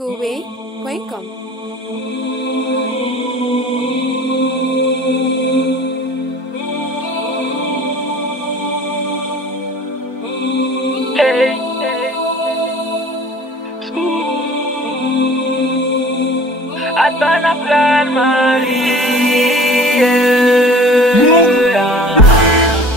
Cô bé, quán cổng. Van a hablar María.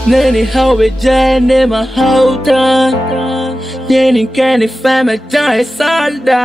Nene, how we jane ma how keni feme jae salda.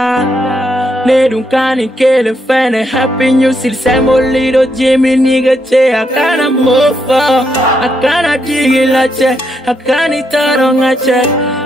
Nedun kani kele fene happy news il semo lido Jimmy nigga che akana mofa. Akana digi la che Akani taronga che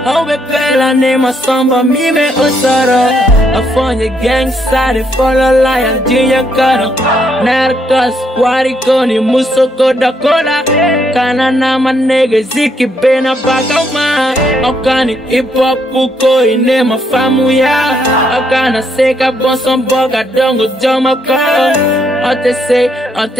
Hawe pela ne masamba mime osara. Afanye gang side follow lion jinya kano Narcos warikoni muso koda koda Kana na manege ziki bena baka ma Okani hip hop ine mafamu ya. Okana seka bonson boga dongo joma ko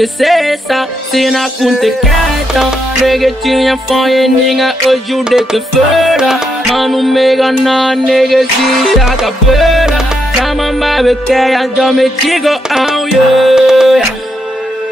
se sa Sina kunte kato Nege chinya fonye ninga ojude ke fera Manu mega na nege si fera Kama mbabe kaya jome chigo au yeah.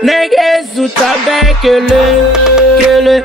Niggas zuta bem kele kele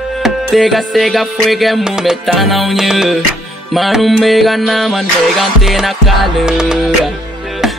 Pega sega fuege mume tana unye Manu mega na ma nega antena kale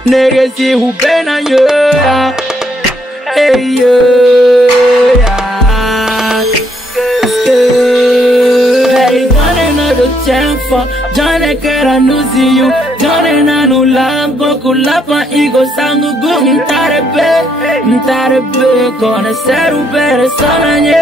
Niggas si hubena ye Hey yeah Hey Johnny na do chamfa Johnny kera nuzi Johnny na nu lambo kulapa igo sangu gu. Mtare be, mtare be Kone seru bere sona nye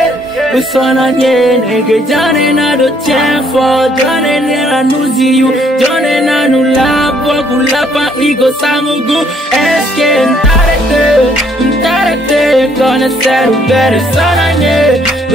Usona nye Nege Johnny na do chamfa Johnny na nuzi you Johnny na nu lambo kulapa igo sangu gu. Eske mtare te, mtare te Kone seru bere sona nye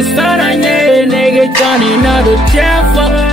Usona nye Nege Johnny na do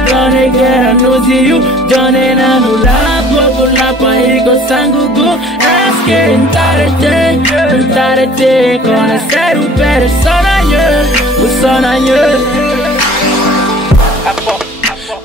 chamfa Johnny kera nuzi you. Johnny na nu lambo kulapa igo sangu gu Eske mtare te, mtare te Kone seru bere sona nye Usona nye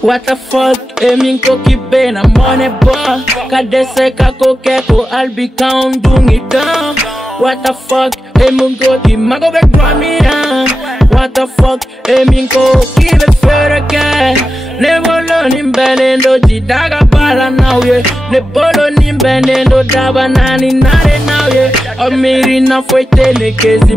What the fuck, emin ko kibe na money boy. Kadese kako keko albi count dung it down. What the fuck, emin ko ki mago be Grammy ah What the fuck, emin ko kibe fereke Ne nebolo nimbenendo jidagabara nauye. Nebolo nimbenendo dabanani nare nauye. Omirina foitele kezi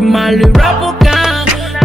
malirabuka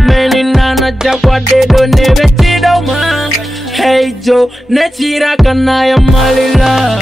meninana jakwadedo nebecidoma heijo necirakanayo malila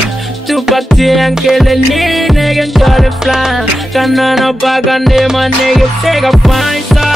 tupatie ankele ni negen kalefla kanana baga nema nege sega fainsa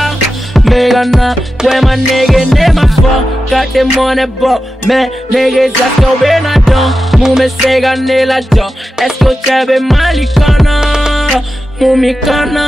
sa Mega na where my nigga name my fuck. Got them on the but man niggas just go when I don't Mume sega nela jo Esko chebe malikana Mumikana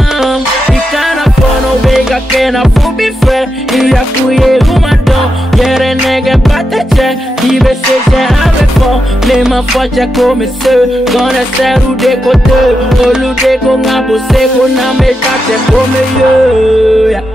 Ikana fono vega kena fubi fe Iya kuye umadon Yere nege pateche Ibe seje ave fo Nema foche kome se Gone seru de kote Olu de ko ngabo se ko na me tate kome yo yeah.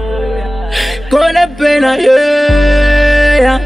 Kone pena yeah Yeah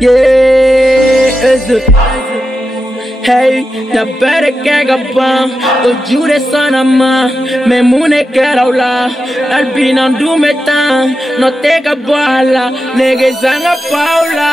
Yeah. Hey, ya bere kega ban O jure sana ma Me mune kera ula Albina ndume tan No tega bala Nege zanga paula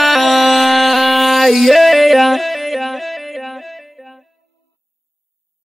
Yeah